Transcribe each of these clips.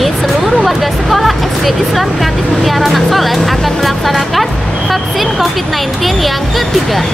ini, seluruh warga sekolah SD Islam Kreatif Mutiara Anak Soleh akan melaksanakan vaksin COVID-19 yang ketiga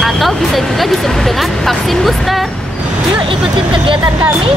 atau bisa juga disebut dengan vaksin booster. Yuk ikutin kegiatan kami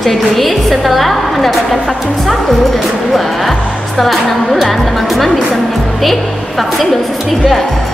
Jadi setelah mendapatkan vaksin satu dan kedua, setelah enam bulan teman-teman bisa mengikuti vaksin dosis 3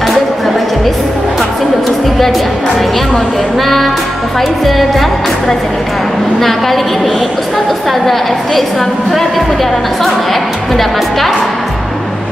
Ada beberapa jenis vaksin dosis 3 di antaranya Moderna, Pfizer, dan AstraZeneca. Nah kali ini Ustadz Ustazah SD Islam Kreatif Mutiara Anak Soleh mendapatkan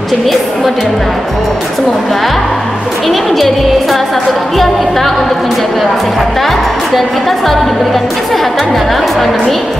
jenis Moderna. Semoga ini menjadi salah satu ikhtiar kita untuk menjaga kesehatan dan kita selalu diberikan kesehatan dalam pandemi.